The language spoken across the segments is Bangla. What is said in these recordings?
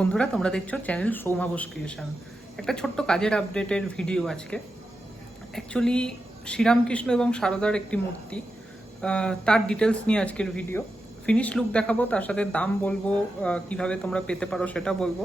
বন্ধুরা, তোমরা দেখছ চ্যানেল সৌমাবস ক্রিয়েশন একটা ছোট্ট কাজের আপডেটের ভিডিও আজকে। অ্যাকচুয়ালি শ্রীরামকৃষ্ণ এবং সারদার একটি মূর্তি তার ডিটেলস নিয়ে আজকের ভিডিও ফিনিশ লুক দেখাবো, তার সাথে দাম বলব কীভাবে তোমরা পেতে পারো সেটা বলব।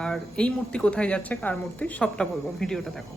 আর এই মূর্তি কোথায় যাচ্ছে, কার মূর্তি, সবটা বলব। ভিডিওটা দেখো।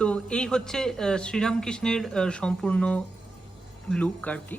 তো এই হচ্ছে শ্রীরামকৃষ্ণের সম্পূর্ণ লুক আর কি।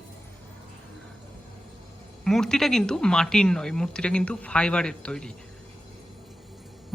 মূর্তিটা কিন্তু মাটির নয়, মূর্তিটা কিন্তু ফাইবারের তৈরি।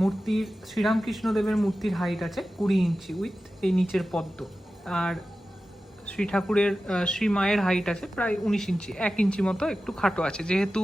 মূর্তির, শ্রীরামকৃষ্ণদেবের মূর্তির হাইট আছে কুড়ি ইঞ্চি উইথ এই নিচের পদ্ম। আর শ্রী ঠাকুরের শ্রী মায়ের হাইট আছে প্রায় উনিশ ইঞ্চি, এক ইঞ্চি মতো একটু খাটো আছে। যেহেতু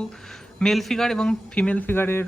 মেল ফিগার এবং ফিমেল ফিগারের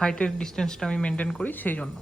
হাইটের ডিস্টেন্সটা আমি মেনটেন করি সেই জন্য।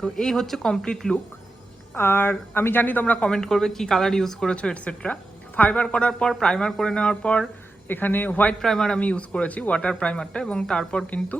তো এই হচ্ছে কমপ্লিট লুক আর আমি জানি তোমরা কমেন্ট করবে কি কালার ইউজ করেছ এটসেট্রা ফাইবার করার পর প্রাইমার করে নেওয়ার পর এখানে হোয়াইট প্রাইমার আমি ইউজ করেছি ওয়াটার প্রাইমারটা এবং তারপর কিন্তু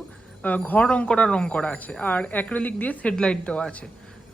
ঘর রং করা রং করা আছে, আর অ্যাক্রেলিক দিয়ে সেড লাইট দেওয়া আছে,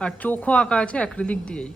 আর চোখও আঁকা আছে অ্যাক্রেলিক দিয়েই।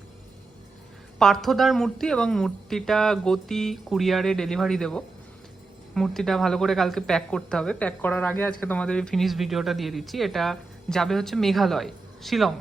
পার্থদার মূর্তি এবং মূর্তিটা গতি কুরিয়ারে ডেলিভারি দেব। মূর্তিটা ভালো করে কালকে প্যাক করতে হবে। প্যাক করার আগে আজকে তোমাদের ফিনিশ ভিডিওটা দিয়ে দিচ্ছি। এটা যাবে হচ্ছে মেঘালয়, শিলং।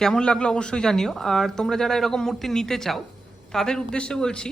কেমন লাগল অবশ্যই জানিও। আর তোমরা যারা এরকম মূর্তি নিতে চাও, তাদের উদ্দেশ্যে বলছি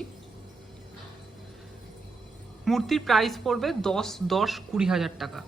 মূর্তির প্রাইস পড়বে দশ দশ, কুড়ি হাজার টাকা।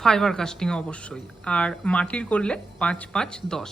ফাইবার কাস্টিং অবশ্যই। আর মাটির করলে পাঁচ পাঁচ, দশ।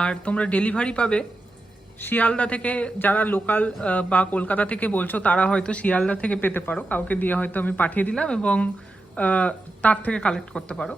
আর তোমরা ডেলিভারি পাবে। শিয়ালদা থেকে যারা লোকাল বা কলকাতা থেকে বলছো, তারা হয়তো শিয়ালদা থেকে পেতে পারো। কাউকে দিয়ে হয়তো আমি পাঠিয়ে দিলাম এবং তার থেকে কালেক্ট করতে পারো।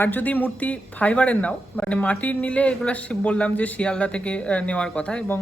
আর যদি মূর্তি ফাইবারের নাও মানে মাটির নিলে এগুলো বললাম যে শিয়ালদা থেকে নেওয়ার কথা এবং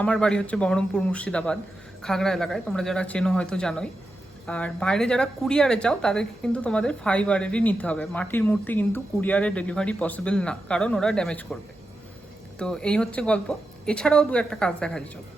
আমার বাড়ি হচ্ছে বহরমপুর মুর্শিদাবাদ। খাগড়া এলাকায়, তোমরা যারা চেনো হয়তো জানোই। আর বাইরে যারা কুরিয়ারে চাও, তাদেরকে কিন্তু তোমাদের ফাইবারেরই নিতে হবে। মাটির মূর্তি কিন্তু কুরিয়ারে ডেলিভারি পসিবল না, কারণ ওরা ড্যামেজ করবে। তো এই হচ্ছে গল্প। এছাড়াও দু একটা কাজ দেখা চলো।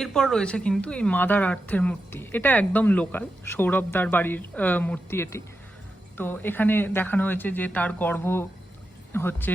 এরপর রয়েছে কিন্তু এই মাদার আর্থের মূর্তি। এটা একদম লোকাল সৌরভদার বাড়ির মূর্তি এটি। তো এখানে দেখানো হয়েছে যে তার গর্ভ হচ্ছে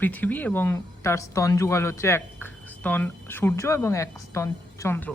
পৃথিবী এবং তার স্তন যুগল হচ্ছে এক স্তন সূর্য এবং এক স্তন চন্দ্র।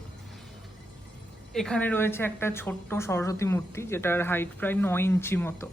এখানে রয়েছে একটা ছোট্ট সরস্বতী মূর্তি, যেটার হাইট প্রায় নয় ইঞ্চি মতো।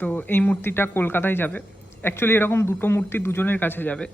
তো এই মূর্তিটা কলকাতায় যাবে। অ্যাকচুয়ালি এরকম দুটো মূর্তি দুজনের কাছে যাবে।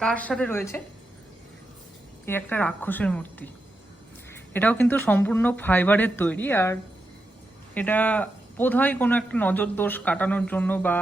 তার সাথে রয়েছে এই একটা রাক্ষসের মূর্তি। এটাও কিন্তু সম্পূর্ণ ফাইবারের তৈরি, আর এটা বোধহয় কোনো একটা নজর দোষ কাটানোর জন্য বা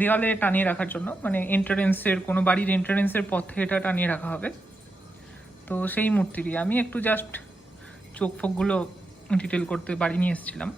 দেওয়ালে টানিয়ে রাখার জন্য মানে এন্ট্রান্সের কোনো বাড়ির এন্ট্রান্সের পথে এটা টানিয়ে রাখা হবে। তো সেই মূর্তিটি আমি একটু জাস্ট চোখ ফোকগুলো ডিটেল করতে বাড়ি নিয়ে এসেছিলাম।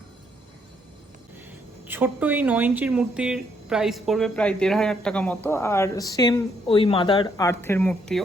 ছোট্ট এই নয় ইঞ্চির মূর্তির প্রাইস পড়বে প্রায় দেড় হাজার টাকা মতো, আর সেম ওই মাদার আর্থের মূর্তিও।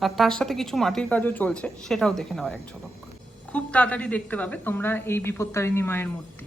আর তার সাথে কিছু মাটির কাজও চলছে, সেটাও দেখে নেওয়া এক ঝলক। খুব তাড়াতাড়ি দেখতে পাবে তোমরা এই বিপত্তারিণী মায়ের মূর্তি।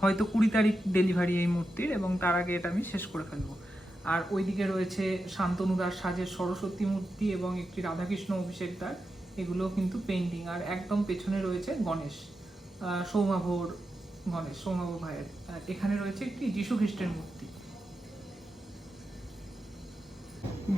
হয়তো কুড়ি তারিখ ডেলিভারি এই মূর্তির এবং তার আগে এটা আমি শেষ করে ফেলব। আর ওইদিকে রয়েছে শান্তনু দাস সাজের সরস্বতী মূর্তি এবং একটি রাধাকৃষ্ণ অভিষেক দ্বার এগুলো কিন্তু পেন্টিং আর একদম পেছনে রয়েছে গণেশ সৌমাভোর গণেশ সৌমাভ ভাইয়ের। আর এখানে রয়েছে একটি যীশু খ্রিস্টের মূর্তি।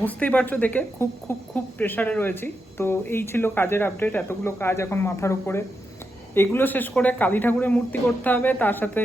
বুঝতেই পারছ দেখে? খুব খুব খুব প্রেসারে রয়েছি। তো এই ছিল কাজের আপডেট এতগুলো কাজ এখন মাথার উপরে। এগুলো শেষ করে কালী ঠাকুরের মূর্তি করতে হবে, তার সাথে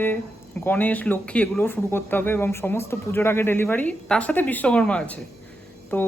গণেশ, লক্ষ্মী এগুলোও শুরু করতে হবে এবং সমস্ত পুজোর আগে ডেলিভারি তার সাথে বিশ্বকর্মা আছে। তো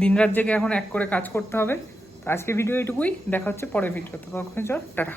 দিনরাত জেগে এখন এক করে কাজ করতে হবে। তো আজকে ভিডিও এইটুকুই, দেখা হচ্ছে পরের ভিডিওতে তখন চল টাটা।